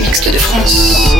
Mixte de France.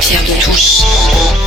Pierre de Touche.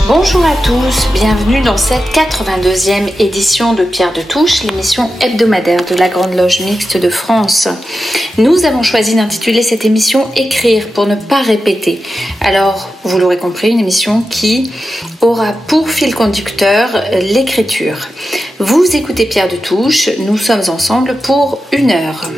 Bonjour à tous, bienvenue dans cette 82e édition de Pierre de Touche, l'émission hebdomadaire de la Grande Loge Mixte de France. Nous avons choisi d'intituler cette émission Écrire pour ne pas répéter. Alors, vous l'aurez compris, une émission qui aura pour fil conducteur l'écriture. Vous écoutez Pierre de Touche, nous sommes ensemble pour une heure.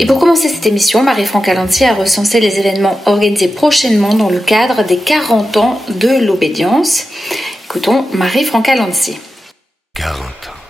Et pour commencer cette émission, Marie-Franck Alantier a recensé les événements organisés prochainement dans le cadre des 40 ans de l'obédience. Écoutons Marie-Franck Alantier. 40 ans,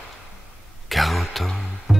40 ans,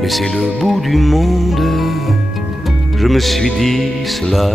mais c'est le bout du monde. Je me suis dit cela,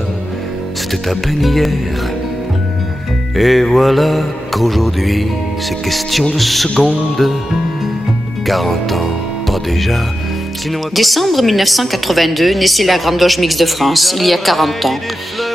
c'était à peine hier. Et voilà qu'aujourd'hui, c'est question de secondes. 40 ans, pas déjà Décembre 1982 naissait la Grande Loge Mixte de France, il y a 40 ans.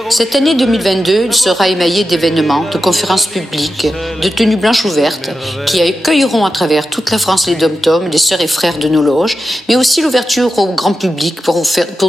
Cette année 2022 sera émaillée d'événements, de conférences publiques, de tenues blanches ouvertes qui accueilleront à travers toute la France les dom-toms, les sœurs et frères de nos loges, mais aussi l'ouverture au grand public pour,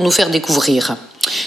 nous faire découvrir.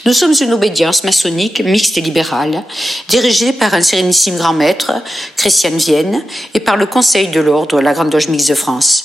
Nous sommes une obédience maçonnique mixte et libérale, dirigée par un sérénissime grand maître, Christian Vienne, et par le Conseil de l'Ordre, la Grande Loge Mixte de France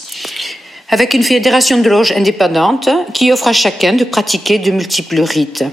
avec une fédération de loges indépendante qui offre à chacun de pratiquer de multiples rites.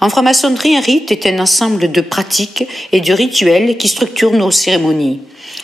En franc-maçonnerie, un rite est un ensemble de pratiques et de rituels qui structurent nos cérémonies.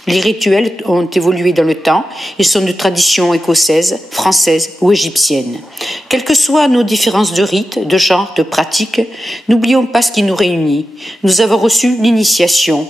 Les rituels ont évolué dans le temps et sont de tradition écossaise, française ou égyptienne. Quelles que soient nos différences de rites, de genre, de pratiques, n'oublions pas ce qui nous réunit. Nous avons reçu l'initiation,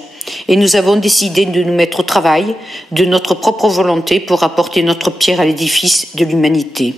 et nous avons décidé de nous mettre au travail de notre propre volonté pour apporter notre pierre à l'édifice de l'humanité.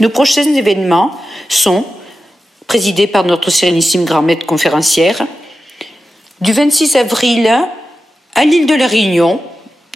Nos prochains événements sont présidés par notre sérénissime grand-maître conférencière, du 26 avril à l'île de la Réunion,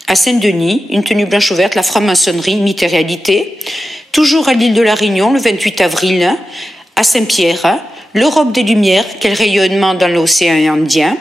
à Saint-Denis, une tenue blanche ouverte, la franc-maçonnerie, mythe et réalité. Toujours à l'île de la Réunion, le 28 avril, à Saint-Pierre, l'Europe des Lumières, quel rayonnement dans l'océan Indien.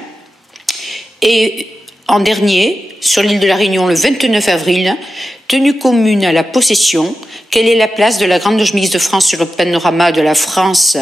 Et en dernier, sur l'île de la Réunion, le 29 avril, tenue commune à la possession, quelle est la place de la Grande Mixte de France sur le panorama de la France,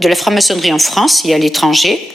de la franc-maçonnerie en France et à l'étranger?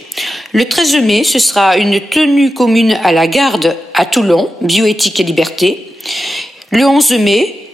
Le 13 mai, ce sera une tenue commune à la garde à Toulon, bioéthique et liberté. Le 11 mai,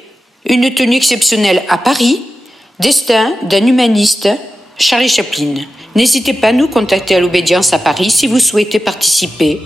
une tenue exceptionnelle à Paris, destin d'un humaniste, Charlie Chaplin. N'hésitez pas à nous contacter à l'Obédience à Paris si vous souhaitez participer.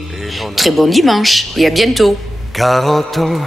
Très bon dimanche et à bientôt. 40 ans,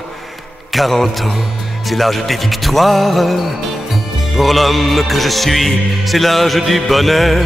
40 ans, c'est l'âge des victoires. Pour l'homme que je suis, c'est l'âge du bonheur.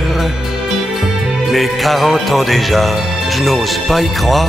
Mais 40 ans déjà, je n'ose pas y croire.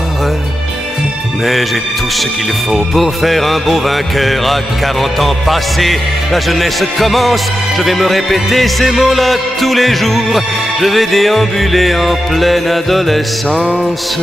Mais j'ai tout ce qu'il faut pour faire un beau vainqueur. À 40 ans passés, la jeunesse commence. Je vais me répéter ces mots-là tous les jours. Je vais déambuler en pleine adolescence,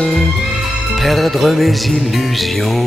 perdre mes illusions,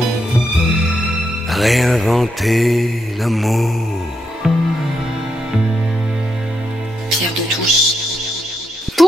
réinventer l'amour.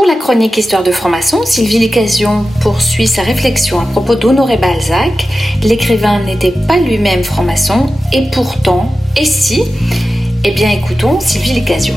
Pour la chronique Histoire de franc-maçon, Sylvie Lécasion poursuit sa réflexion à propos d'Honoré Balzac. L'écrivain n'était pas lui-même franc-maçon, et pourtant, et si? Eh bien écoutons Sylvie Lécasion.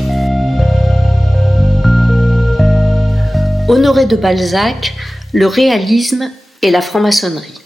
Honoré de Balzac, le réalisme et la franc-maçonnerie.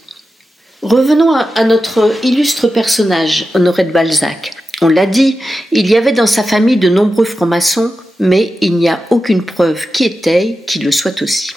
Revenons à notre illustre personnage, Honoré de Balzac. On l'a dit, il y avait dans sa famille de nombreux francs-maçons, mais il n'y a aucune preuve qui étaye qu'il le soit aussi.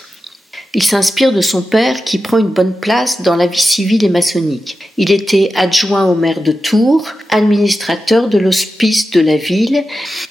Il s'inspire de son père qui prend une bonne place dans la vie civile et maçonnique. Il était adjoint au maire de Tours, administrateur de l'hospice de la ville,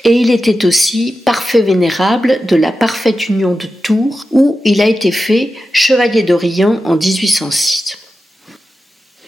et il était aussi parfait vénérable de la parfaite union de Tours, où il a été fait chevalier d'Orient en 1806.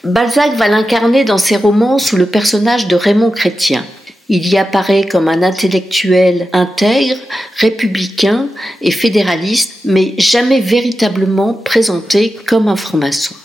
Balzac va l'incarner dans ses romans sous le personnage de Raymond Chrétien. Il y apparaît comme un intellectuel intègre, républicain et fédéraliste, mais jamais véritablement présenté comme un franc-maçon.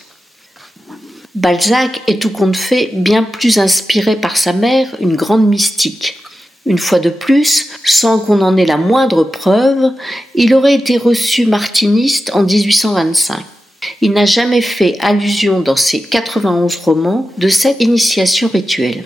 Balzac est tout compte fait bien plus inspiré par sa mère, une grande mystique. Une fois de plus, sans qu'on en ait la moindre preuve, il aurait été reçu martiniste en 1825. Il n'a jamais fait allusion dans ses 91 romans de cette initiation rituelle.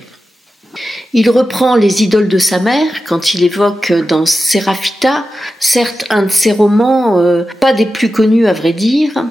Il reprend les idoles de sa mère quand il évoque dans Seraphita, certes un de ses romans, euh, pas des plus connus à vrai dire,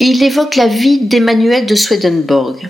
il évoque la vie d'Emmanuel de Swedenborg.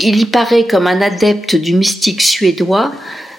Il y paraît comme un adepte du mystique suédois.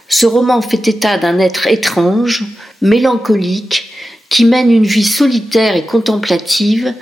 Ce roman fait état d'un être étrange, mélancolique, qui mène une vie solitaire et contemplative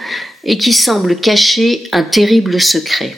et qui semble cacher un terrible secret.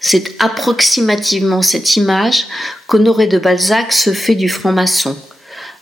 C'est approximativement cette image qu'Honoré de Balzac se fait du franc-maçon,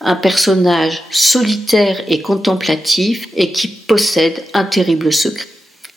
un personnage solitaire et contemplatif et qui possède un terrible secret.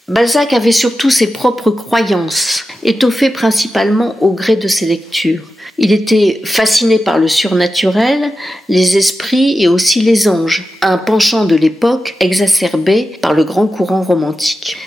Balzac avait surtout ses propres croyances, étoffées principalement au gré de ses lectures. Il était fasciné par le surnaturel, les esprits et aussi les anges, un penchant de l'époque exacerbé par le grand courant romantique.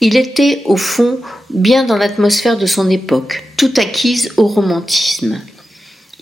Il était, au fond, bien dans l'atmosphère de son époque, tout acquise au romantisme.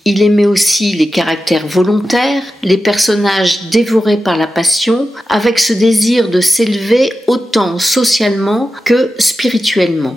Il aimait aussi les caractères volontaires, les personnages dévorés par la passion, avec ce désir de s'élever autant socialement que spirituellement.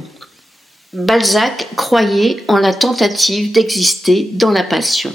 Balzac croyait en la tentative d'exister dans la passion.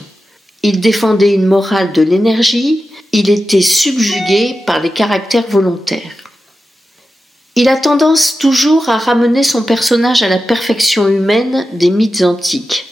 Il défendait une morale de l'énergie, il était subjugué par les caractères volontaires. Il a tendance toujours à ramener son personnage à la perfection humaine des mythes antiques.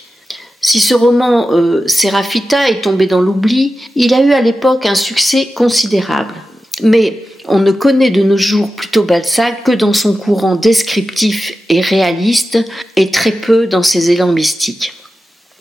Si ce roman euh, Séraphita est tombé dans l'oubli, il a eu à l'époque un succès considérable. Mais on ne connaît de nos jours plutôt Balzac que dans son courant descriptif et réaliste et très peu dans ses élans mystiques.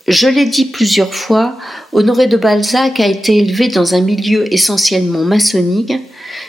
Je l'ai dit plusieurs fois, Honoré de Balzac a été élevé dans un milieu essentiellement maçonnique,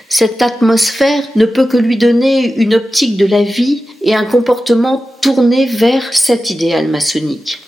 cette atmosphère ne peut que lui donner une optique de la vie et un comportement tourné vers cet idéal maçonnique.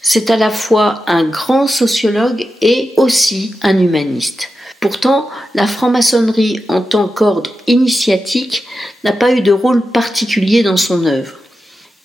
C'est à la fois un grand sociologue et aussi un humaniste. Pourtant, la franc-maçonnerie en tant qu'ordre initiatique n'a pas eu de rôle particulier dans son œuvre.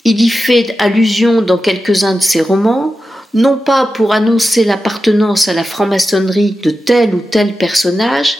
Il y fait allusion dans quelques-uns de ses romans, non pas pour annoncer l'appartenance à la franc-maçonnerie de tel ou tel personnage,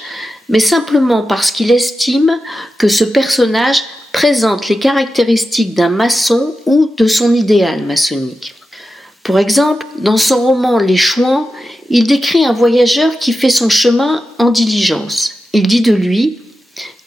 mais simplement parce qu'il estime que ce personnage présente les caractéristiques d'un maçon ou de son idéal maçonnique. Pour exemple, dans son roman Les Chouans, il décrit un voyageur qui fait son chemin en diligence. Il dit de lui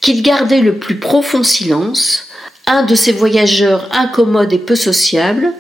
qu'il gardait le plus profond silence, un de ces voyageurs incommodes et peu sociables,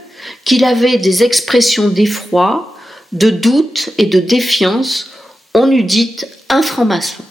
qu'il avait des expressions d'effroi, de doute et de défiance, on eût dit un franc-maçon.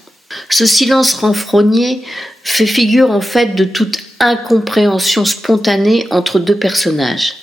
Ce silence renfrogné fait figure en fait de toute incompréhension spontanée entre deux personnages.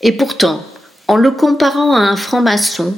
Et pourtant, en le comparant à un franc-maçon,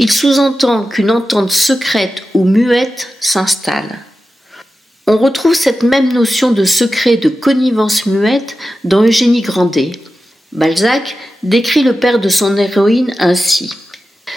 il sous-entend qu'une entente secrète ou muette s'installe. On retrouve cette même notion de secret de connivence muette dans Eugénie Grandet. Balzac décrit le père de son héroïne ainsi.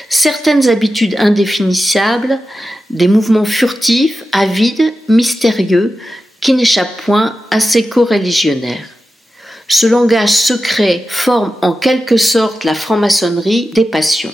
Certaines habitudes indéfinissables, des mouvements furtifs, avides, mystérieux, qui n'échappent point à ses co-religionnaires. Ce langage secret forme en quelque sorte la franc-maçonnerie des passions.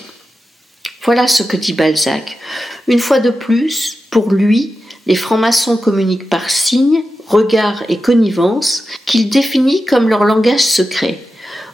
Voilà ce que dit Balzac. Une fois de plus, pour lui, les francs-maçons communiquent par signes, regards et connivence qu'il définit comme leur langage secret.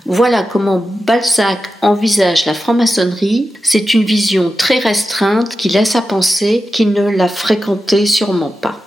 Voilà comment Balzac envisage la franc-maçonnerie. C'est une vision très restreinte qui laisse à penser qu'il ne la fréquentait sûrement pas.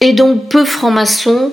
Et donc peu franc-maçon,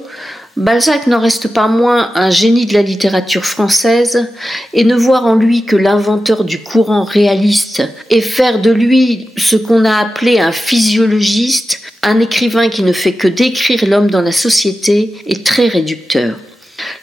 Balzac n'en reste pas moins un génie de la littérature française, et ne voir en lui que l'inventeur du courant réaliste, et faire de lui ce qu'on a appelé un physiologiste, un écrivain qui ne fait que décrire l'homme dans la société, est très réducteur.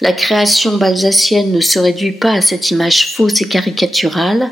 La création balsacienne ne se réduit pas à cette image fausse et caricaturale.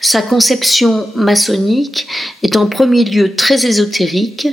Sa conception maçonnique est en premier lieu très ésotérique.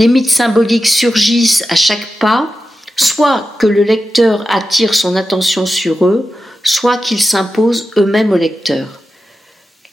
Les mythes symboliques surgissent à chaque pas, soit que le lecteur attire son attention sur eux, soit qu'ils s'imposent eux-mêmes au lecteur.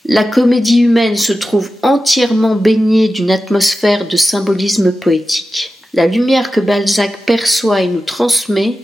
La comédie humaine se trouve entièrement baignée d'une atmosphère de symbolisme poétique. La lumière que Balzac perçoit et nous transmet,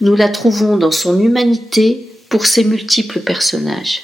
nous la trouvons dans son humanité pour ses multiples personnages.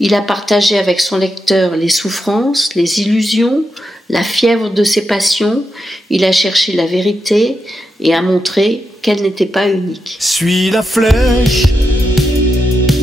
Il a partagé avec son lecteur les souffrances, les illusions, la fièvre de ses passions, il a cherché la vérité et a montré n'était pas unique. Suis la flèche,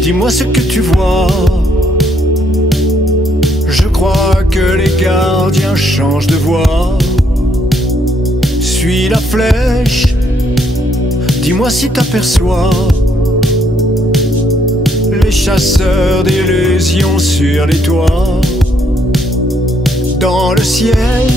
dis-moi ce que tu vois. crois que les gardiens changent de voix. Suis la flèche, dis-moi si t'aperçois les chasseurs d'illusions sur les toits. Dans le ciel,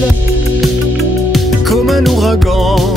comme un ouragan,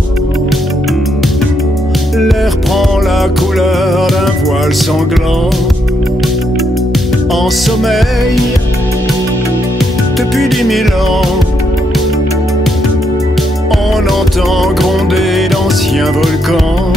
l'air prend la couleur d'un voile sanglant. En sommeil, depuis dix mille ans, on entend gronder d'anciens volcans.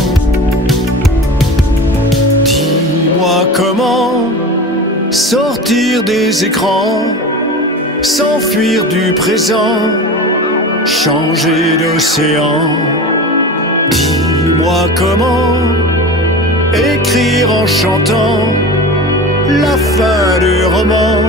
Dis-moi comment sortir des écrans, s'enfuir du présent, changer d'océan. Dis-moi comment écrire en chantant la fin du roman,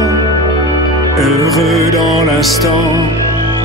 heureux dans l'instant.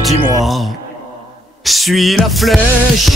Dis-moi, suis la flèche,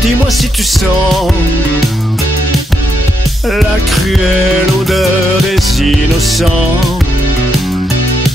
dis-moi si tu sens la cruelle odeur des innocents.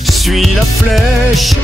Suis la flèche,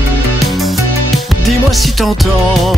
dis-moi si t'entends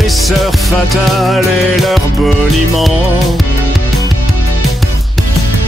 les sœurs fatales et leurs boniments.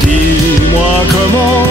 Dis-moi comment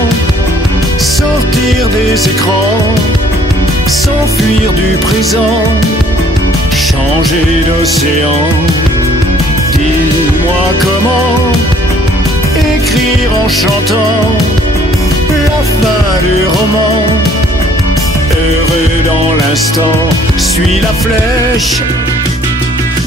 sortir des écrans, s'enfuir du présent, changer d'océan. Dis-moi comment écrire en chantant la fin du roman. Heureux dans l'instant, suis la flèche.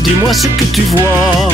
Dis-moi ce que tu vois.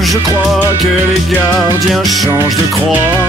Je crois que les gardiens changent de croix.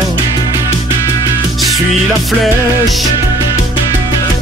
Suis la flèche.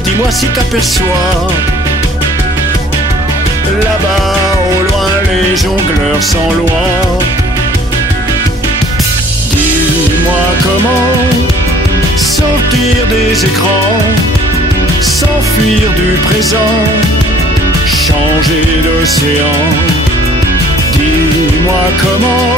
Dis-moi si t'aperçois. Là-bas, au loin, les jongleurs sans loi. Dis-moi comment sortir des écrans, s'enfuir du présent, changer d'océan. Dis-moi comment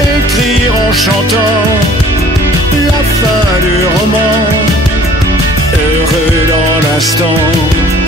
écrire en chantant la fin du roman, heureux dans l'instant.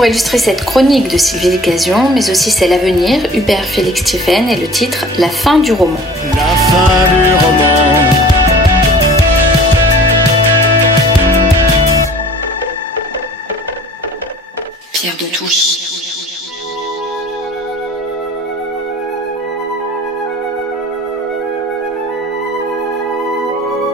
Pour illustrer cette chronique de Sylvie Occasion, mais aussi celle à venir, Hubert Félix Stephen et le titre. La fin du roman.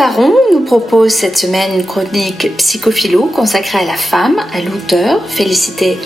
Baron nous propose cette semaine une chronique psychophilo consacrée à la femme, à l'auteur, Félicité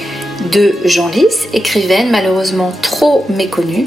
de Jean Lys, écrivaine malheureusement trop méconnue.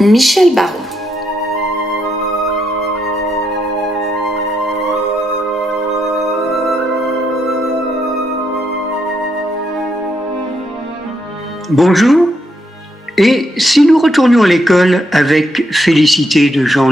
Michel Baron. Bonjour. Et si nous retournions à l'école avec Félicité de Jean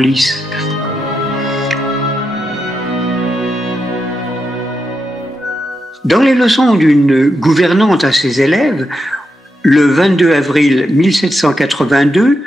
Dans les leçons d'une gouvernante à ses élèves, le 22 avril 1782,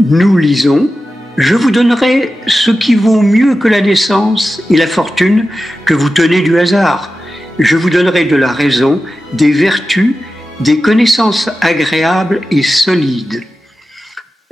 nous lisons Je vous donnerai ce qui vaut mieux que la naissance et la fortune que vous tenez du hasard. Je vous donnerai de la raison, des vertus, des connaissances agréables et solides.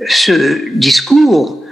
Ce discours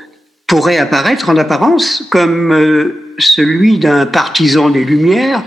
pourrait apparaître en apparence comme euh, celui d'un partisan des Lumières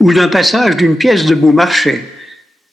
ou d'un passage d'une pièce de Beaumarchais.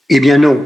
Eh bien non,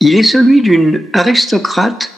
il est celui d'une aristocrate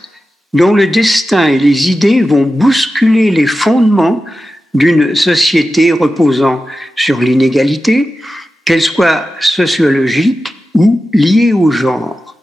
dont le destin et les idées vont bousculer les fondements d'une société reposant sur l'inégalité, qu'elle soit sociologique ou liée au genre.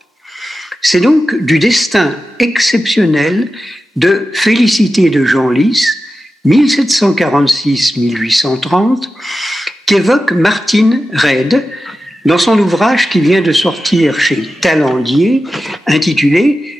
C'est donc du destin exceptionnel de Félicité de Jean Lys, 1746-1830, qu'évoque Martine Reid dans son ouvrage qui vient de sortir chez Talendier, intitulé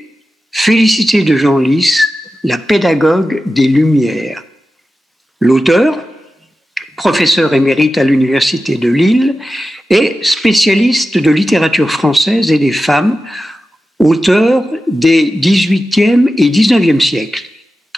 Félicité de Jean Lys, la pédagogue des Lumières. L'auteur, professeur émérite à l'Université de Lille, est spécialiste de littérature française et des femmes, auteur des 18e et 19e siècles.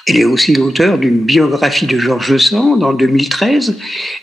Elle est aussi l'auteur d'une biographie de Georges Sand en 2013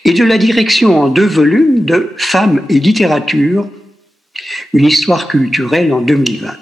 et de la direction en deux volumes de Femmes et littérature, une histoire culturelle en 2020.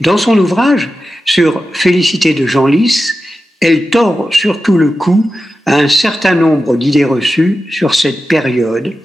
Dans son ouvrage sur Félicité de Jean Lys, elle tord surtout le cou à un certain nombre d'idées reçues sur cette période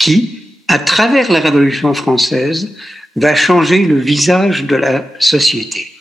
qui, à travers la Révolution française, va changer le visage de la société.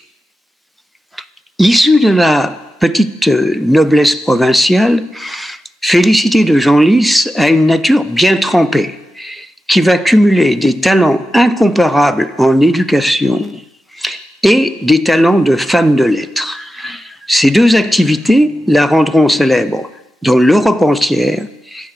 Issue de la petite noblesse provinciale, Félicité de Genlis a une nature bien trempée, qui va cumuler des talents incomparables en éducation et des talents de femme de lettres. Ces deux activités la rendront célèbre dans l'Europe entière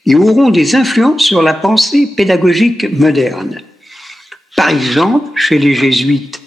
et auront des influences sur la pensée pédagogique moderne. Par exemple, chez les jésuites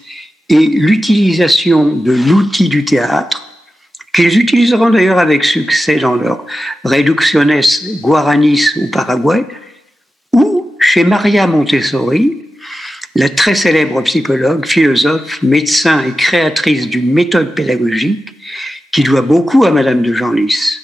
et l'utilisation de l'outil du théâtre, qu'ils utiliseront d'ailleurs avec succès dans leur Reducciones Guaranis au Paraguay, ou chez Maria Montessori, la très célèbre psychologue, philosophe, médecin et créatrice d'une méthode pédagogique qui doit beaucoup à Madame de Genlis.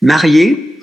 Mariée,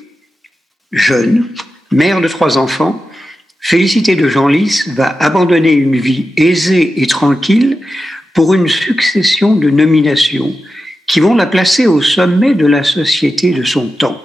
jeune, mère de trois enfants, Félicité de Genlis va abandonner une vie aisée et tranquille pour une succession de nominations qui vont la placer au sommet de la société de son temps.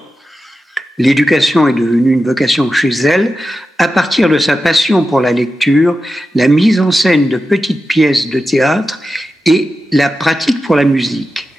L'éducation est devenue une vocation chez elle à partir de sa passion pour la lecture, la mise en scène de petites pièces de théâtre et la pratique pour la musique.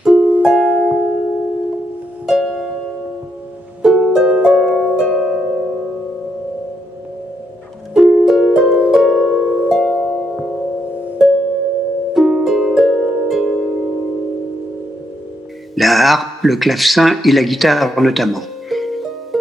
Le clavecin et la guitare notamment.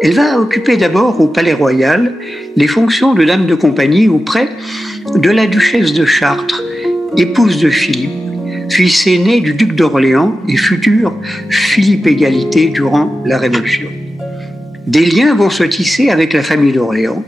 Elle va occuper d'abord au Palais Royal les fonctions de dame de compagnie auprès de la duchesse de Chartres, épouse de Philippe, fils aîné du duc d'Orléans et futur Philippe Égalité durant la Révolution. Des liens vont se tisser avec la famille d'Orléans,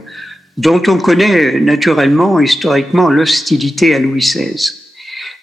dont on connaît naturellement historiquement l'hostilité à Louis XVI,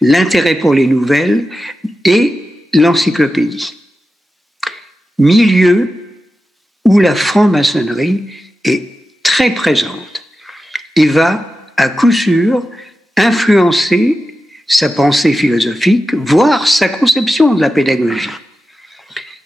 l'intérêt pour les nouvelles et l'encyclopédie milieu où la franc-maçonnerie est très présente et va, à coup sûr, influencer sa pensée philosophique, voire sa conception de la pédagogie.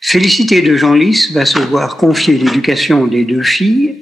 Félicité de Genlis va se voir confier l'éducation des deux filles,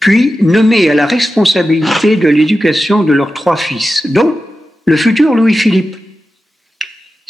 puis nommée à la responsabilité de l'éducation de leurs trois fils, dont le futur Louis-Philippe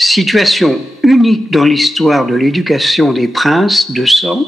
situation unique dans l'histoire de l'éducation des princes de sang,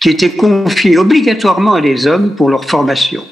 qui était confiée obligatoirement à des hommes pour leur formation.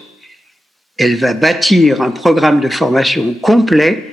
Elle va bâtir un programme de formation complet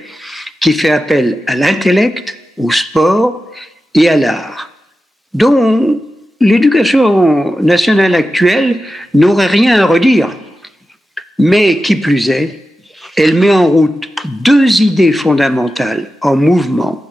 qui fait appel à l'intellect, au sport et à l'art, dont l'éducation nationale actuelle n'aurait rien à redire. Mais qui plus est, elle met en route deux idées fondamentales en mouvement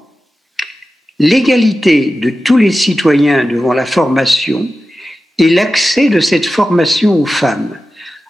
l'égalité de tous les citoyens devant la formation et l'accès de cette formation aux femmes,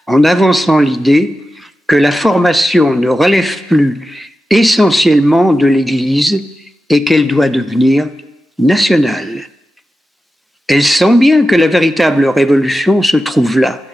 en avançant l'idée que la formation ne relève plus essentiellement de l'Église et qu'elle doit devenir nationale. Elle sent bien que la véritable révolution se trouve là,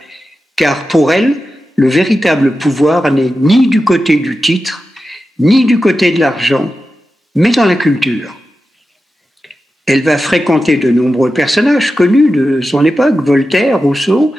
car pour elle, le véritable pouvoir n'est ni du côté du titre, ni du côté de l'argent, mais dans la culture. Elle va fréquenter de nombreux personnages connus de son époque, Voltaire, Rousseau,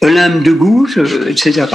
Olympe de Gouges, euh, etc.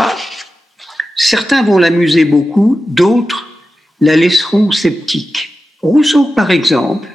Certains vont l'amuser beaucoup, d'autres la laisseront sceptique. Rousseau, par exemple,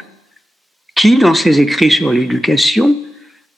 qui, dans ses écrits sur l'éducation,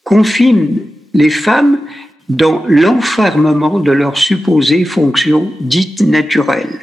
confine les femmes dans l'enfermement de leurs supposées fonctions dites naturelles,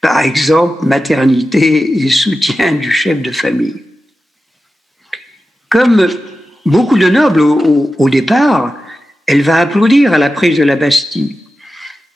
par exemple maternité et soutien du chef de famille. Comme beaucoup de nobles au, départ, elle va applaudir à la prise de la Bastille,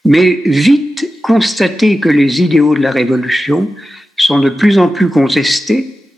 mais vite constater que les idéaux de la Révolution sont de plus en plus contestés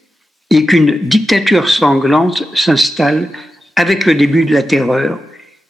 et qu'une dictature sanglante s'installe avec le début de la terreur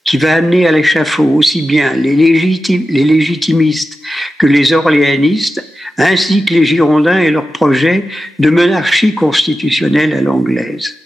qui va amener à l'échafaud aussi bien les, les, légitimistes que les orléanistes, ainsi que les Girondins et leurs projets de monarchie constitutionnelle à l'anglaise.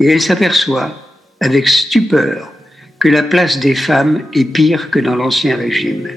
Et elle s'aperçoit avec stupeur que la place des femmes est pire que dans l'Ancien Régime.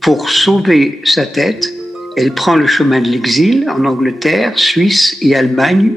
Pour sauver sa tête, elle prend le chemin de l'exil en Angleterre, Suisse et Allemagne,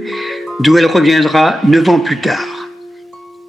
d'où elle reviendra neuf ans plus tard.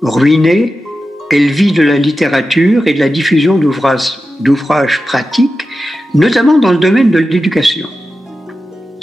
Ruinée, elle vit de la littérature et de la diffusion d'ouvrages pratiques, notamment dans le domaine de l'éducation.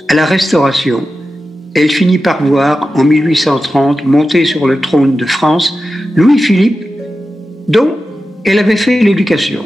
À la Restauration, elle finit par voir en 1830 monter sur le trône de France Louis-Philippe, dont elle avait fait l'éducation.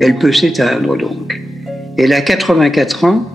Elle peut s'éteindre donc. Elle a 84 ans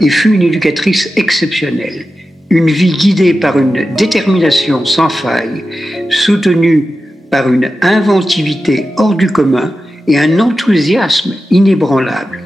et fut une éducatrice exceptionnelle. Une vie guidée par une détermination sans faille, soutenue par une inventivité hors du commun et un enthousiasme inébranlable.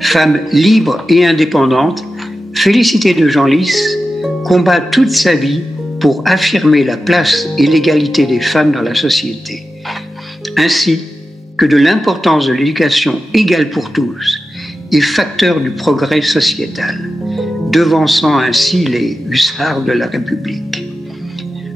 Femme libre et indépendante, Félicité de Genlis combat toute sa vie pour affirmer la place et l'égalité des femmes dans la société, ainsi que de l'importance de l'éducation égale pour tous et facteur du progrès sociétal, devançant ainsi les hussards de la République.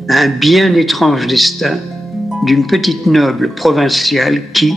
Un bien étrange destin d'une petite noble provinciale qui,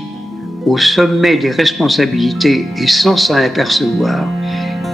au sommet des responsabilités et sans s'en apercevoir,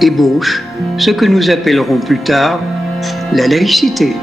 ébauche ce que nous appellerons plus tard la laïcité.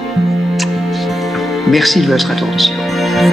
Merci de votre attention.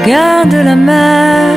Regarde la mer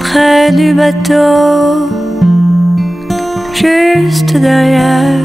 près du bateau, juste derrière,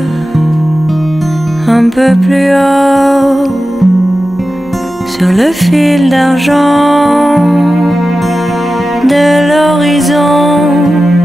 un peu plus haut, sur le fil d'argent de l'horizon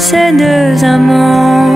ces deux amants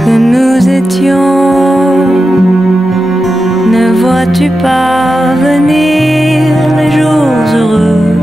que nous étions. Ne vois-tu pas venir les jours heureux?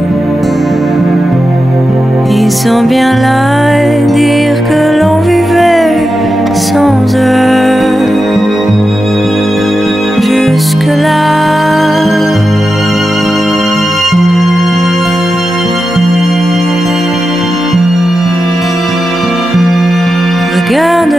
Ils sont bien là et dire que l'on vivait sans eux.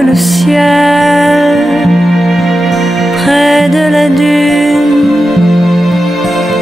Le ciel près de la dune,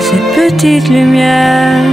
cette petite lumière,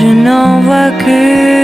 je n'en vois qu'une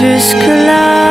Jusque là.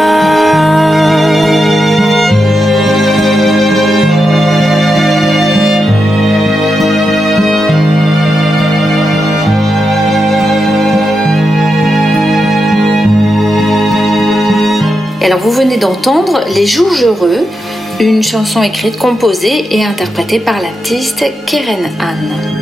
Alors vous venez d'entendre Les Jours Heureux, une chanson écrite, composée et interprétée par l'artiste Keren Anne.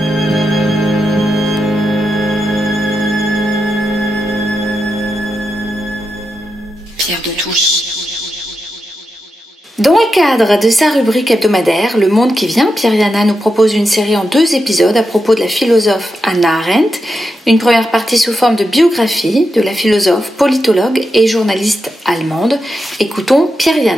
Cadre de sa rubrique hebdomadaire Le Monde qui vient, Pierre Yana nous propose une série en deux épisodes à propos de la philosophe Anna Arendt. Une première partie sous forme de biographie de la philosophe, politologue et journaliste allemande. Écoutons Pierre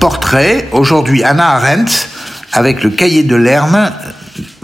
Portrait, aujourd'hui Anna Arendt, avec le cahier de Lerne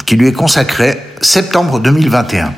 qui lui est consacré, septembre 2021.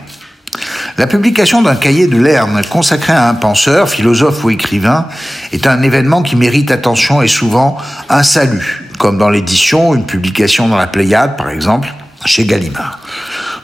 La publication d'un cahier de Lerne consacré à un penseur, philosophe ou écrivain est un événement qui mérite attention et souvent un salut, comme dans l'édition, une publication dans la Pléiade par exemple, chez Gallimard.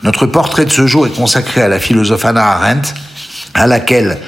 Notre portrait de ce jour est consacré à la philosophe Anna Arendt, à laquelle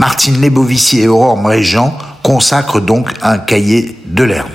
Martine Lebovici et Aurore Mréjean consacrent donc un cahier de Lerne.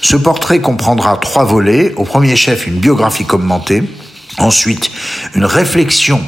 Ce portrait comprendra trois volets. Au premier chef, une biographie commentée. Ensuite, une réflexion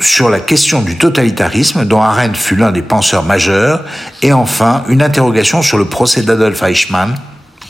sur la question du totalitarisme, dont Arendt fut l'un des penseurs majeurs. Et enfin, une interrogation sur le procès d'Adolf Eichmann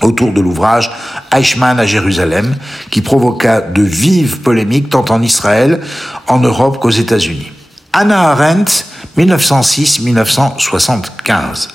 autour de l'ouvrage Eichmann à Jérusalem, qui provoqua de vives polémiques tant en Israël, en Europe qu'aux États-Unis. Anna Arendt, 1906-1975.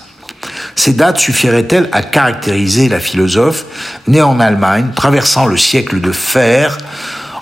Ces dates suffiraient-elles à caractériser la philosophe née en Allemagne, traversant le siècle de fer,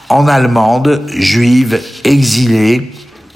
en Allemande, juive, exilée,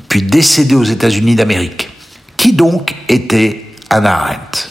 puis décédée aux États-Unis d'Amérique? Qui donc était Anna Arendt?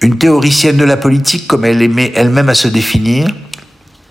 Une théoricienne de la politique comme elle aimait elle-même à se définir?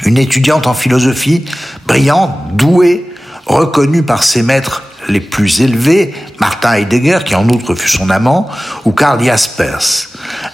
Une étudiante en philosophie, brillante, douée, reconnue par ses maîtres les plus élevés, Martin Heidegger, qui en outre fut son amant, ou Karl Jaspers.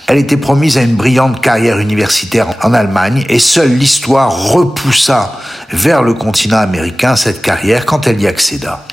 Elle était promise à une brillante carrière universitaire en Allemagne et seule l'histoire repoussa vers le continent américain cette carrière quand elle y accéda.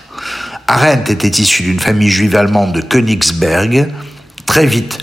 Arendt était issue d'une famille juive allemande de Königsberg. Très vite,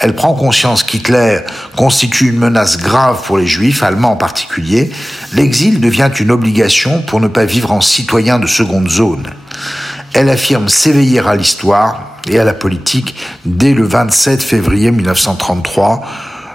elle prend conscience qu'Hitler constitue une menace grave pour les juifs, allemands en particulier. L'exil devient une obligation pour ne pas vivre en citoyen de seconde zone. Elle affirme s'éveiller à l'histoire et à la politique dès le 27 février 1933,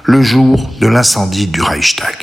le jour de l'incendie du Reichstag.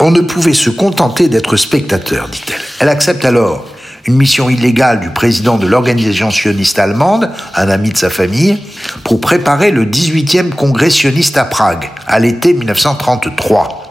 On ne pouvait se contenter d'être spectateur, dit-elle. Elle accepte alors une mission illégale du président de l'organisation sioniste allemande, un ami de sa famille, pour préparer le 18e congrès sioniste à Prague, à l'été 1933.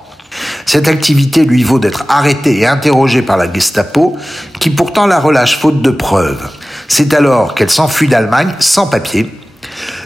Cette activité lui vaut d'être arrêtée et interrogée par la Gestapo, qui pourtant la relâche faute de preuves. C'est alors qu'elle s'enfuit d'Allemagne sans papier.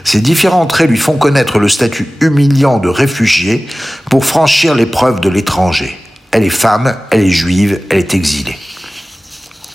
Ces différents traits lui font connaître le statut humiliant de réfugié pour franchir l'épreuve de l'étranger. Elle est femme, elle est juive, elle est exilée.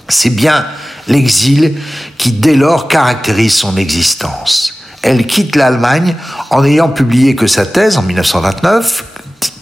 C'est bien l'exil qui dès lors caractérise son existence. Elle quitte l'Allemagne en ayant publié que sa thèse en 1929,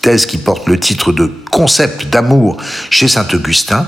thèse qui porte le titre de Concept d'amour chez Saint-Augustin.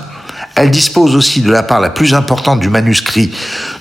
Elle dispose aussi de la part la plus importante du manuscrit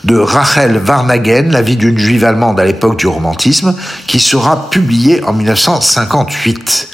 de Rachel Varnagen, La vie d'une juive allemande à l'époque du romantisme, qui sera publié en 1958.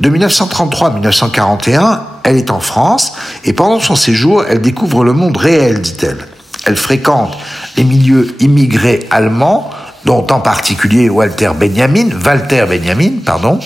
De 1933 à 1941, elle est en France et pendant son séjour, elle découvre le monde réel, dit-elle. Elle fréquente les milieux immigrés allemands, dont en particulier Walter Benjamin, Walter Benjamin, pardon,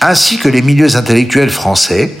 ainsi que les milieux intellectuels français.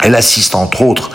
Elle assiste entre autres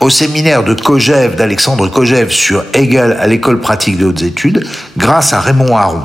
au séminaire de Kojève, d'Alexandre Kojève sur Hegel à l'école pratique des hautes études, grâce à Raymond Aron.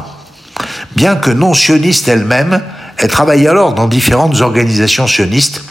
Bien que non sioniste elle-même, elle travaille alors dans différentes organisations sionistes,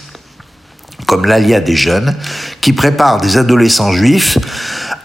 comme l'Alia des jeunes, qui prépare des adolescents juifs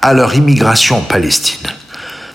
à leur immigration en Palestine.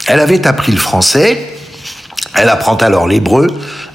Elle avait appris le français, elle apprend alors l'hébreu,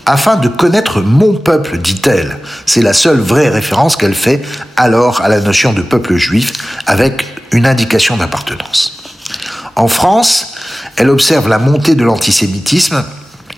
afin de connaître mon peuple, dit-elle. C'est la seule vraie référence qu'elle fait alors à la notion de peuple juif, avec une indication d'appartenance. En France, elle observe la montée de l'antisémitisme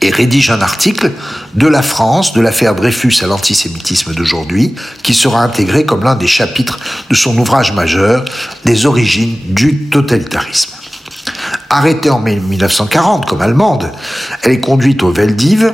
et rédige un article de la France, de l'affaire Dreyfus à l'antisémitisme d'aujourd'hui, qui sera intégré comme l'un des chapitres de son ouvrage majeur, des origines du totalitarisme. Arrêtée en mai 1940 comme allemande, elle est conduite au Veldiv,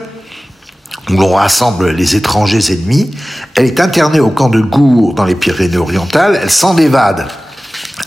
où l'on rassemble les étrangers ennemis. Elle est internée au camp de Gour dans les Pyrénées-Orientales. Elle s'en évade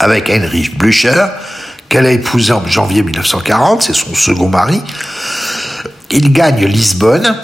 avec Heinrich Blücher, qu'elle a épousé en janvier 1940, c'est son second mari. Ils gagnent Lisbonne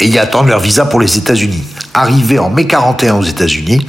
et y attendent leur visa pour les États-Unis. Arrivée en mai 41 aux États-Unis,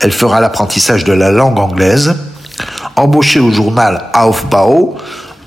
elle fera l'apprentissage de la langue anglaise. Embauchée au journal Aufbau,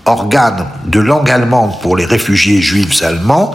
organe de langue allemande pour les réfugiés juifs allemands,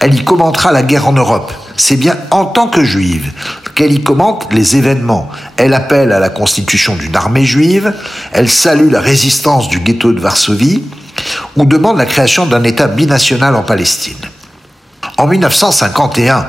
elle y commentera la guerre en Europe. C'est bien en tant que juive qu'elle y commente les événements. Elle appelle à la constitution d'une armée juive, elle salue la résistance du ghetto de Varsovie, ou demande la création d'un État binational en Palestine. En 1951,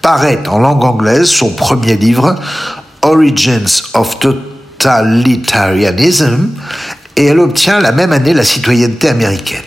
paraît en langue anglaise son premier livre, Origins of Et elle obtient la même année la citoyenneté américaine.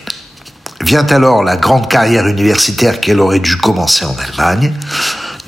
Vient alors la grande carrière universitaire qu'elle aurait dû commencer en Allemagne.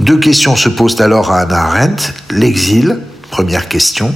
Deux questions se posent alors à Anna Arendt. L'exil, première question.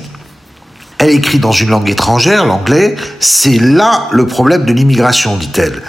Elle écrit dans une langue étrangère, l'anglais. C'est là le problème de l'immigration, dit-elle.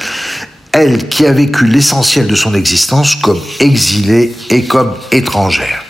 Elle qui a vécu l'essentiel de son existence comme exilée et comme étrangère.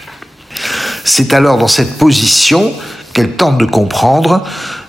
C'est alors dans cette position qu'elle tente de comprendre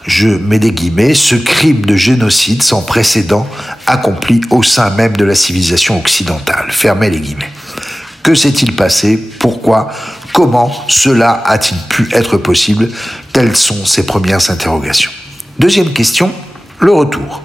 je mets des guillemets, ce crime de génocide sans précédent accompli au sein même de la civilisation occidentale. Fermez les guillemets. Que s'est-il passé? Pourquoi? Comment cela a-t-il pu être possible? Telles sont ses premières interrogations. Deuxième question, le retour,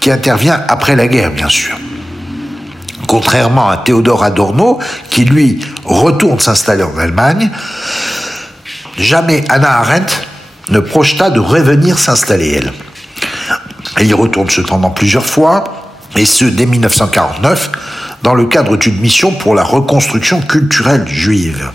qui intervient après la guerre, bien sûr. Contrairement à Théodore Adorno, qui lui retourne s'installer en Allemagne, jamais Anna Arendt ne projeta de revenir s'installer, elle. Elle y retourne cependant plusieurs fois, et ce dès 1949, dans le cadre d'une mission pour la reconstruction culturelle juive.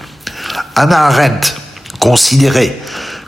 Anna Arendt considérait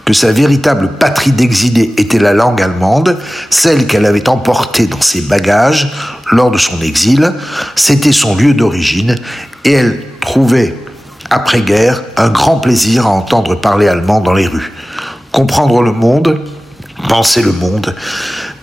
que sa véritable patrie d'exilé était la langue allemande, celle qu'elle avait emportée dans ses bagages lors de son exil, c'était son lieu d'origine, et elle trouvait, après-guerre, un grand plaisir à entendre parler allemand dans les rues comprendre le monde, penser le monde,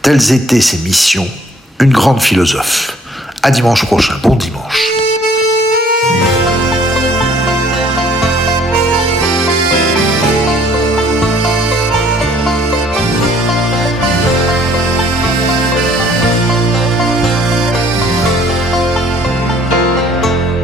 telles étaient ses missions, une grande philosophe. À dimanche prochain, bon dimanche.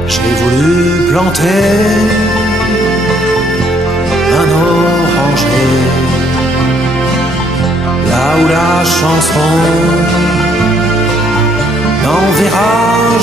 J'ai voulu planter là où la chanson n'enverra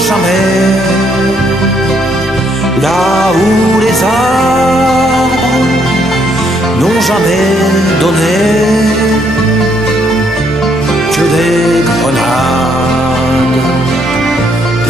jamais, là où les arbres n'ont jamais donné que des grenades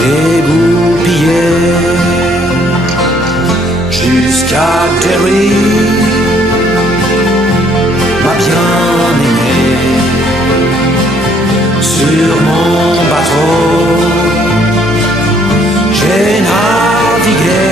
dégoupillées jusqu'à Terry sur mon bateau. J'ai navigué,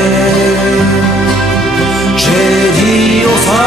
j'ai dit aux hommes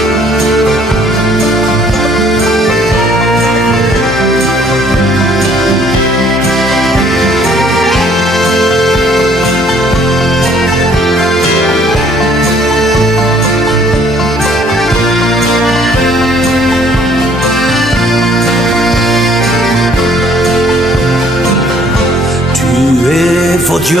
vos dieux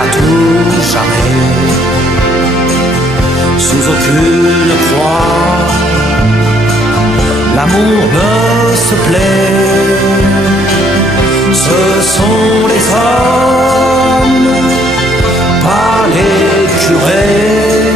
à tout jamais. sous aucune croix. L'amour ne se plaît, ce sont les hommes, pas les curés,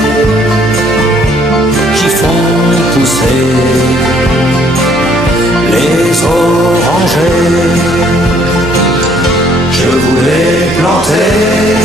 qui font pousser les orangers. Je voulais planter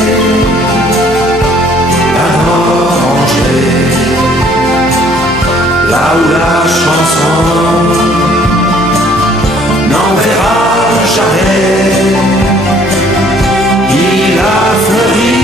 là où la chanson n'enverra jamais. Il a fleuri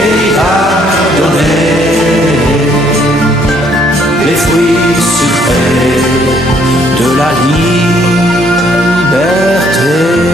et il a donné les fruits sucrés de la liberté.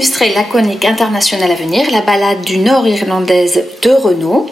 illustrer la chronique internationale à venir, la balade du Nord irlandaise de Renault.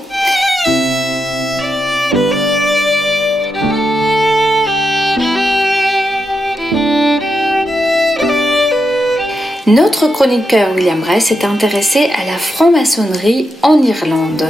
Notre chroniqueur William Bryce s'est intéressé à la franc-maçonnerie en Irlande.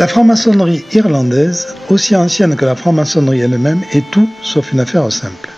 La franc-maçonnerie irlandaise, aussi ancienne que la franc-maçonnerie elle-même, est tout sauf une affaire simple.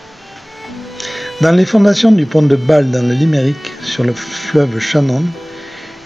Dans les fondations du pont de Bâle dans le Limerick, sur le fleuve Shannon,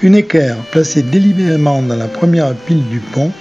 une équerre placée délibérément dans la première pile du pont,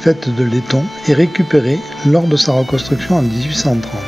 faite de laiton, est récupérée lors de sa reconstruction en 1830.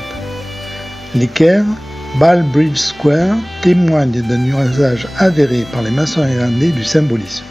L'équerre, Ball Bridge Square, témoigne d'un usage avéré par les maçons irlandais du symbolisme.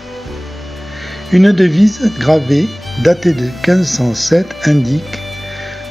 Une devise gravée, datée de 1507, indique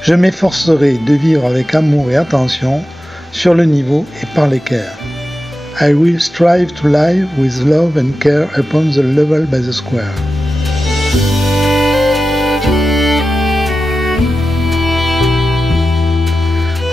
Je m'efforcerai de vivre avec amour et attention sur le niveau et par l'équerre. I will strive to live with love and care upon the level by the square.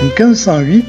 En 1508,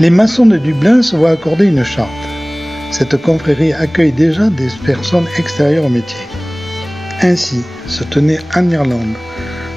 les maçons de Dublin se voient accorder une charte. Cette confrérie accueille déjà des personnes extérieures au métier. Ainsi se tenait en Irlande,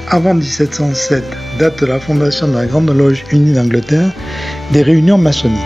avant 1707, date de la fondation de la Grande Loge Unie d'Angleterre, des réunions maçonniques.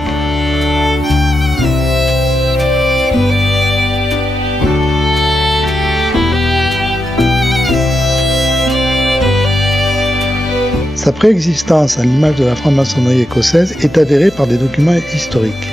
Sa préexistence à l'image de la franc-maçonnerie écossaise est avérée par des documents historiques.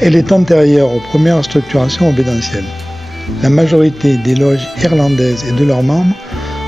Elle est antérieure aux premières structurations obédentielles la majorité des loges irlandaises et de leurs membres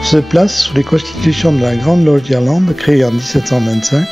se placent sous les constitutions de la Grande Loge d'Irlande créée en 1725,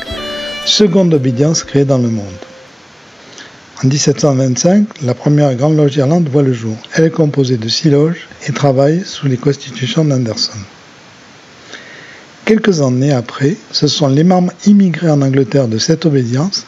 seconde obédience créée dans le monde. En 1725, la première Grande Loge d'Irlande voit le jour. Elle est composée de six loges et travaille sous les constitutions d'Anderson. Quelques années après, ce sont les membres immigrés en Angleterre de cette obédience,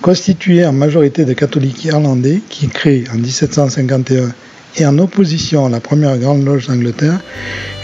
constitués en majorité de catholiques irlandais, qui créent en 1751 et en opposition à la première grande loge d'Angleterre,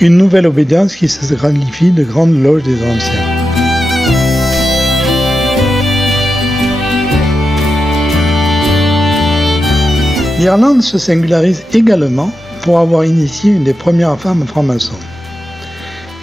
une nouvelle obédience qui se qualifie de grande loge des anciens. L'Irlande se singularise également pour avoir initié une des premières femmes franc-maçons.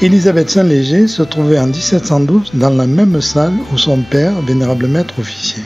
Élisabeth Saint-Léger se trouvait en 1712 dans la même salle où son père, vénérable maître officier.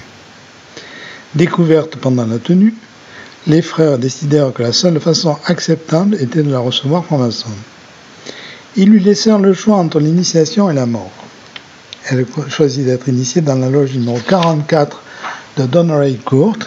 Découverte pendant la tenue, les frères décidèrent que la seule façon acceptable était de la recevoir franc-maçon. Ils lui laissèrent le choix entre l'initiation et la mort. Elle choisit d'être initiée dans la loge numéro 44 de Donneray Court,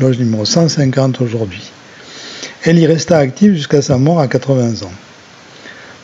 loge numéro 150 aujourd'hui. Elle y resta active jusqu'à sa mort à 80 ans.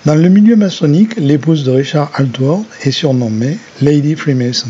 Dans le milieu maçonnique, l'épouse de Richard Altworth est surnommée Lady Freemason.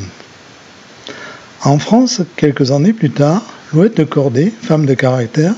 En France, quelques années plus tard, Louette de Corday, femme de caractère,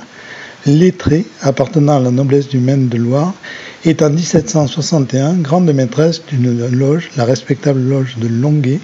lettrée appartenant à la noblesse du Maine de Loire, est en 1761 grande maîtresse d'une loge, la respectable loge de Longuet,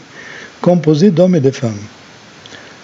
composée d'hommes et de femmes.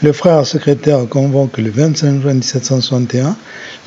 Le frère secrétaire convoque le 25 juin 1761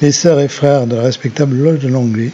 les sœurs et frères de la respectable loge de Longuet,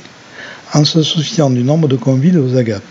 en se souciant du nombre de convives aux agapes.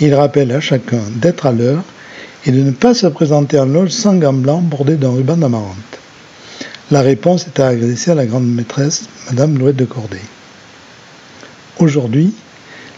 Il rappelle à chacun d'être à l'heure et de ne pas se présenter en loge sans gants blancs bordés d'un ruban d'amarante. La réponse est à adresser à la grande maîtresse, Madame Louette de Corday. Aujourd'hui,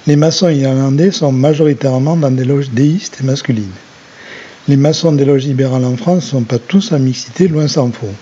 les maçons irlandais sont majoritairement dans des loges déistes et masculines. Les maçons des loges libérales en France ne sont pas tous à mixité, loin s'en faut.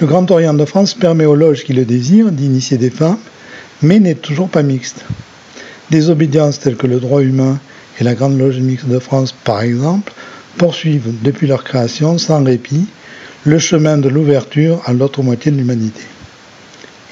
Le Grand Orient de France permet aux loges qui le désirent d'initier des femmes, mais n'est toujours pas mixte. Des obédiences telles que le droit humain et la Grande Loge mixte de France, par exemple, poursuivent depuis leur création sans répit le chemin de l'ouverture à l'autre moitié de l'humanité.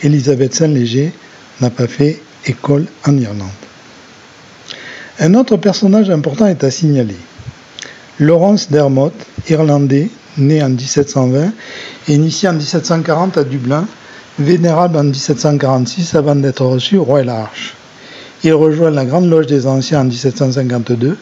Élisabeth Saint-Léger n'a pas fait école en Irlande. Un autre personnage important est à signaler. Laurence Dermot, irlandais, né en 1720 et initié en 1740 à Dublin, vénérable en 1746 avant d'être reçu au Royal Arch. Il rejoint la Grande Loge des Anciens en 1752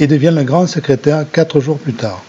et devient le grand secrétaire quatre jours plus tard.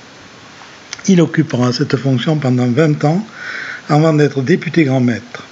Il occupera cette fonction pendant 20 ans avant d'être député grand maître.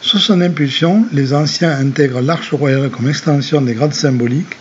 Sous son impulsion, les anciens intègrent l'arche royale comme extension des grades symboliques.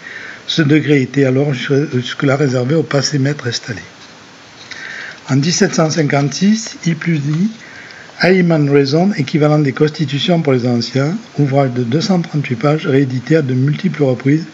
Ce degré était alors jusque-là réservé au passé maître installé. En 1756, il publie Ayman Raison, équivalent des Constitutions pour les anciens, ouvrage de 238 pages réédité à de multiples reprises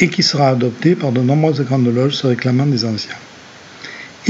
et qui sera adopté par de nombreuses grandes loges se réclamant des anciens.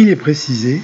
Il est précisé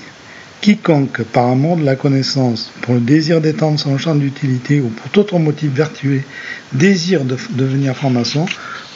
quiconque, par amour de la connaissance, pour le désir d'étendre son champ d'utilité ou pour tout autre motif vertueux, désire de devenir franc-maçon,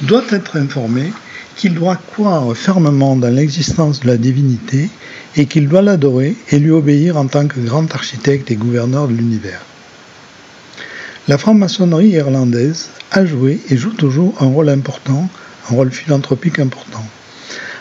doit être informé qu'il doit croire fermement dans l'existence de la divinité et qu'il doit l'adorer et lui obéir en tant que grand architecte et gouverneur de l'univers. La franc-maçonnerie irlandaise a joué et joue toujours un rôle important, un rôle philanthropique important.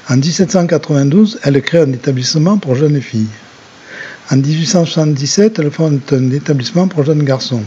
En 1792, elle crée un établissement pour jeunes filles. En 1877, elle fonde un établissement pour jeunes garçons.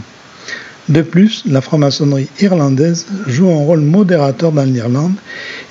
De plus, la franc-maçonnerie irlandaise joue un rôle modérateur dans l'Irlande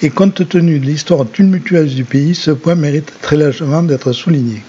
et compte tenu de l'histoire tumultueuse du pays, ce point mérite très largement d'être souligné.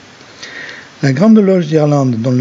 La Grande Loge d'Irlande, dont,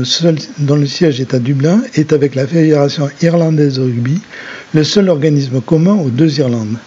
dont, le siège est à Dublin, est avec la Fédération irlandaise de rugby le seul organisme commun aux deux Irlandes.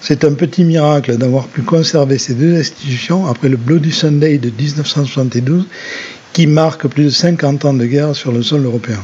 C'est un petit miracle d'avoir pu conserver ces deux institutions après le Bloody Sunday de 1972 qui marque plus de 50 ans de guerre sur le sol européen.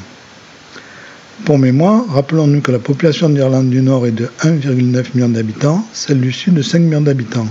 Pour mémoire, rappelons-nous que la population d'Irlande du Nord est de 1,9 million d'habitants, celle du Sud de 5 millions d'habitants.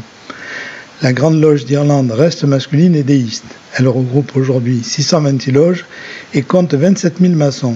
La Grande Loge d'Irlande reste masculine et déiste. Elle regroupe aujourd'hui 626 loges et compte 27 000 maçons.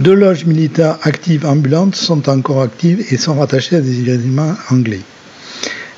Deux loges militaires actives ambulantes sont encore actives et sont rattachées à des régiments anglais.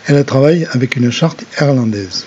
Elle travaille avec une charte irlandaise.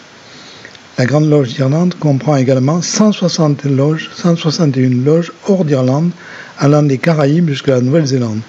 La Grande Loge d'Irlande comprend également 160 loges, 161 loges hors d'Irlande allant des Caraïbes jusqu'à la Nouvelle-Zélande.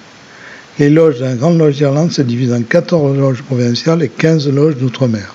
Les loges de la Grande Loge d'Irlande se divisent en 14 loges provinciales et 15 loges d'outre-mer.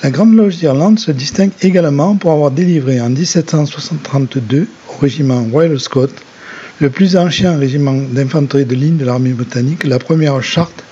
La Grande Loge d'Irlande se distingue également pour avoir délivré en 1732 au régiment Royal Scott, le plus ancien régiment d'infanterie de ligne de l'armée britannique, la première charte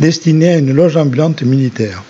destinée à une loge ambulante militaire.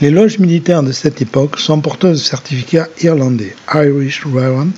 Les loges militaires de cette époque sont porteuses de certificats irlandais, Irish Warrant,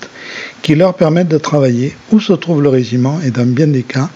qui leur permettent de travailler où se trouve le régiment et dans bien des cas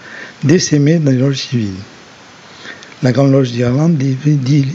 d'essaimer dans les loges civiles. La Grande Loge d'Irlande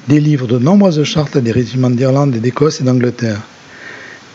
délivre de nombreuses chartes à des régiments d'Irlande et d'Écosse et d'Angleterre.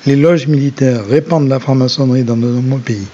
Les loges militaires répandent la franc-maçonnerie dans de nombreux pays.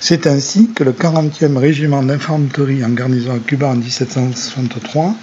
C'est ainsi que le 40e régiment d'infanterie en garnison à Cuba en 1763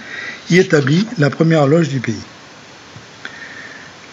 y établit la première loge du pays.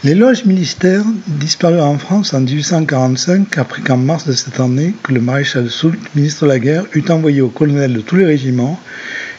Les loges militaires disparurent en France en 1845 après qu'en mars de cette année, que le maréchal Soult, ministre de la Guerre, eut envoyé aux colonels de tous les régiments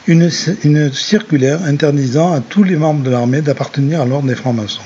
une, circulaire interdisant à tous les membres de l'armée d'appartenir à l'ordre des francs-maçons.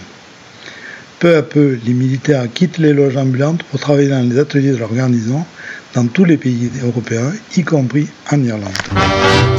Peu à peu, les militaires quittent les loges ambulantes pour travailler dans les ateliers de leur garnison dans tous les pays européens, y compris en Irlande.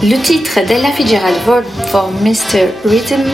Le titre d'Ella Fitzgerald Vote for Mr. Rhythm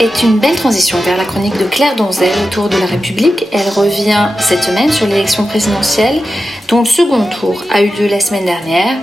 est une belle transition vers la chronique de Claire Donzel autour de la République. Elle revient cette semaine sur l'élection présidentielle dont le second tour a eu lieu la semaine dernière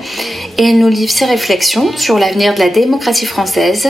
et elle nous livre ses réflexions sur l'avenir de la démocratie française.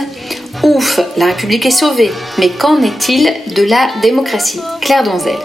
Ouf, la République est sauvée, mais qu'en est-il de la démocratie? Claire Donzel.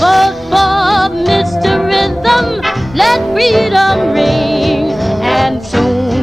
Vote for Mr. Rhythm, let freedom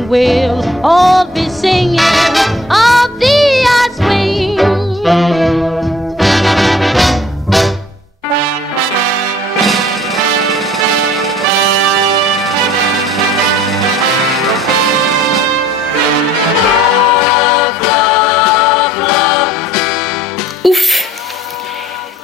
we'll all be singing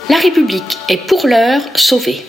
La République est pour l'heure sauvée.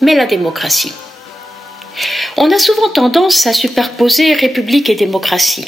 Mais la démocratie On a souvent tendance à superposer République et démocratie.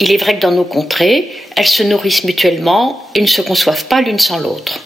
Il est vrai que dans nos contrées, elles se nourrissent mutuellement et ne se conçoivent pas l'une sans l'autre.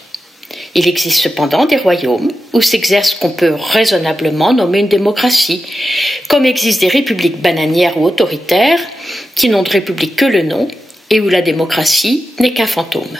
Il existe cependant des royaumes où s'exerce ce qu'on peut raisonnablement nommer une démocratie, comme existent des républiques bananières ou autoritaires qui n'ont de république que le nom et où la démocratie n'est qu'un fantôme.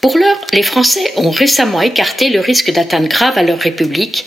Pour l'heure, les Français ont récemment écarté le risque d'atteinte grave à leur République,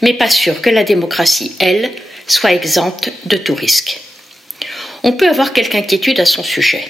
mais pas sûr que la démocratie, elle, soit exempte de tout risque. On peut avoir quelque inquiétude à son sujet.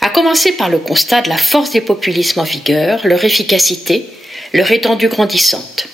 À commencer par le constat de la force des populismes en vigueur, leur efficacité, leur étendue grandissante.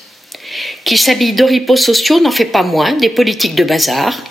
Qu'ils s'habillent d'oripeaux sociaux n'en fait pas moins des politiques de bazar,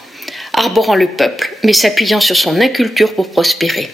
arborant le peuple, mais s'appuyant sur son inculture pour prospérer.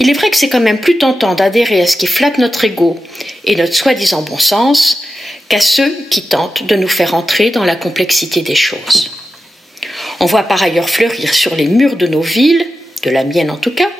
Il est vrai que c'est quand même plus tentant d'adhérer à ce qui flatte notre ego et notre soi-disant bon sens qu'à ceux qui tentent de nous faire entrer dans la complexité des choses. On voit par ailleurs fleurir sur les murs de nos villes, de la mienne en tout cas,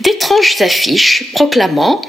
d'étranges affiches proclamant,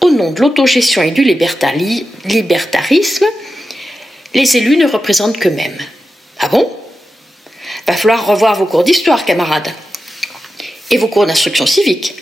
au nom de l'autogestion et du libertari- libertarisme, les élus ne représentent qu'eux-mêmes. Ah bon? Va falloir revoir vos cours d'histoire, camarades, et vos cours d'instruction civique.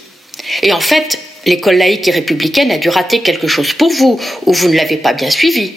Et en fait, l'école laïque et républicaine a dû rater quelque chose pour vous, ou vous ne l'avez pas bien suivi.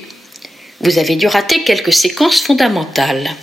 Vous avez dû rater quelques séquences fondamentales.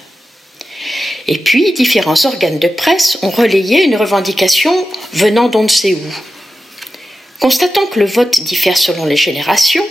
Et puis, différents organes de presse ont relayé une revendication venant d'on ne sait où. Constatant que le vote diffère selon les générations,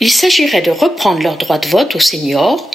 il s'agirait de reprendre leur droit de vote aux seniors,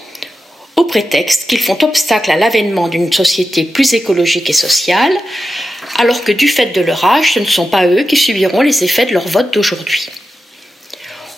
au prétexte qu'ils font obstacle à l'avènement d'une société plus écologique et sociale, alors que du fait de leur âge, ce ne sont pas eux qui subiront les effets de leur vote d'aujourd'hui.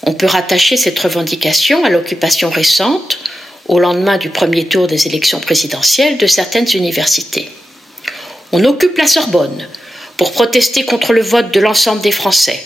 On peut rattacher cette revendication à l'occupation récente, au lendemain du premier tour des élections présidentielles, de certaines universités. On occupe la Sorbonne pour protester contre le vote de l'ensemble des Français.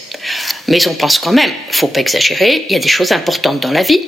Mais on pense quand même, faut pas exagérer, il y a des choses importantes dans la vie,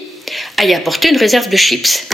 à y apporter une réserve de chips.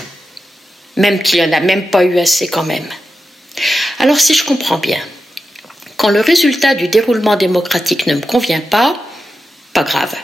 Même qu'il n'y en a même pas eu assez quand même. Alors si je comprends bien, quand le résultat du déroulement démocratique ne me convient pas, pas grave.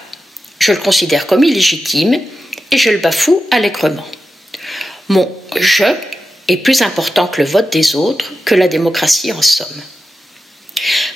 Je le considère comme illégitime et je le bafoue allègrement. Mon je est plus important que le vote des autres, que la démocratie en somme.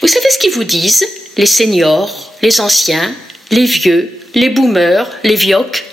Vous savez ce qu'ils vous disent, les seniors, les anciens, les vieux, les boomers, les vioques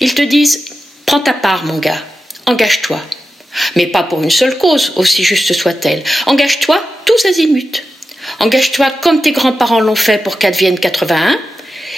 Ils te disent Prends ta part, mon gars, engage-toi. Mais pas pour une seule cause, aussi juste soit-elle. Engage-toi tous azimuts. Engage-toi comme tes grands-parents l'ont fait pour qu'advienne 81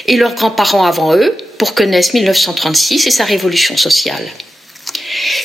et leurs grands-parents avant eux pour que naisse 1936 et sa révolution sociale.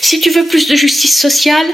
Si tu veux plus de justice sociale,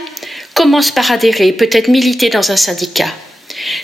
commence par adhérer, peut-être militer dans un syndicat.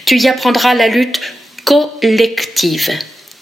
Tu y apprendras la lutte collective.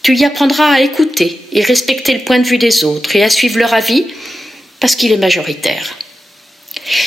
Tu y apprendras à écouter et respecter le point de vue des autres et à suivre leur avis parce qu'il est majoritaire.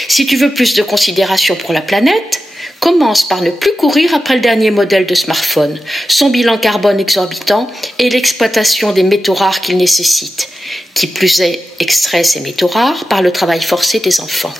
Si tu veux plus de considération pour la planète, commence par ne plus courir après le dernier modèle de smartphone, son bilan carbone exorbitant et l'exploitation des métaux rares qu'il nécessite. Qui plus est, extrait ces métaux rares par le travail forcé des enfants.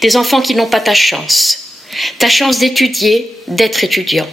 Des enfants qui n'ont pas ta chance. Ta chance d'étudier, d'être étudiant.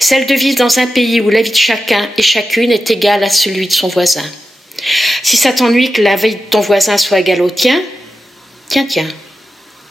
Celle de vivre dans un pays où la vie de chacun et chacune est égale à celui de son voisin. Si ça t'ennuie que la vie de ton voisin soit égale au tien, tiens, tiens,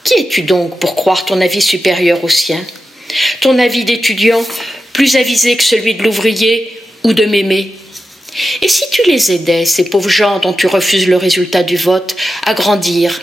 qui es-tu donc pour croire ton avis supérieur au sien? Ton avis d'étudiant plus avisé que celui de l'ouvrier ou de mémé? Et si tu les aidais, ces pauvres gens dont tu refuses le résultat du vote, à grandir,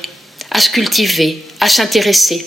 à se cultiver, à s'intéresser?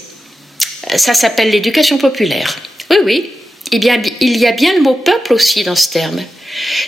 Ça s'appelle l'éducation populaire. Oui, oui, il y a bien le mot peuple aussi dans ce terme.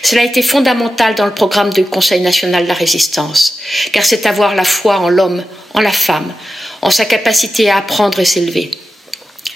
Cela a été fondamental dans le programme du Conseil national de la résistance, car c'est avoir la foi en l'homme, en la femme, en sa capacité à apprendre et s'élever.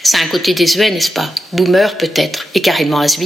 C'est un côté désuet, n'est-ce pas? Boomer peut-être, et carrément has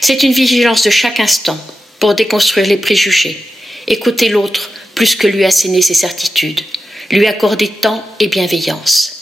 C'est une vigilance de chaque instant pour déconstruire les préjugés, écouter l'autre plus que lui asséner ses certitudes, lui accorder temps et bienveillance.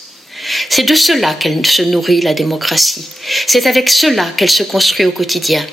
C'est de cela qu'elle se nourrit, la démocratie. C'est avec cela qu'elle se construit au quotidien.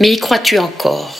Mais y crois-tu encore?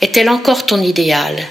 Est-elle encore ton idéal?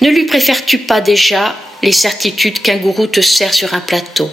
Ne lui préfères-tu pas déjà les certitudes qu'un gourou te sert sur un plateau,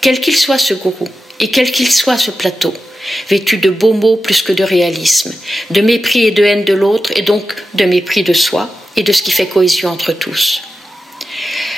quel qu'il soit ce gourou, et quel qu'il soit ce plateau, vêtu de beaux mots plus que de réalisme, de mépris et de haine de l'autre, et donc de mépris de soi et de ce qui fait cohésion entre tous.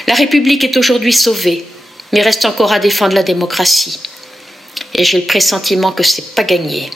La République est aujourd'hui sauvée, mais reste encore à défendre la démocratie. Et j'ai le pressentiment que c'est pas gagné,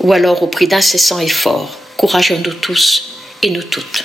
ou alors au prix d'incessants efforts. Courage à nous tous et nous toutes.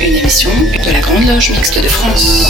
une émission de la Grande Loge Mixte de France.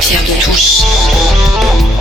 Pierre de Touche.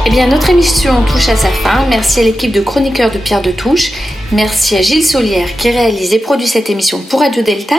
Eh bien, notre émission touche à sa fin. Merci à l'équipe de chroniqueurs de Pierre de Touche. Merci à Gilles Solière qui réalise et produit cette émission pour Radio Delta.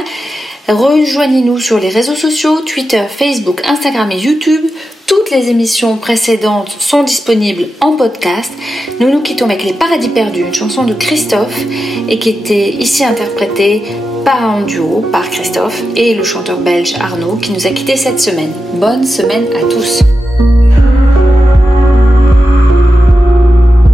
Rejoignez-nous sur les réseaux sociaux, Twitter, Facebook, Instagram et YouTube. Toutes les émissions précédentes sont disponibles en podcast. Nous nous quittons avec Les Paradis Perdus, une chanson de Christophe et qui était ici interprétée par un duo, par Christophe et le chanteur belge Arnaud qui nous a quittés cette semaine. Bonne semaine à tous.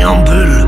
Je déambule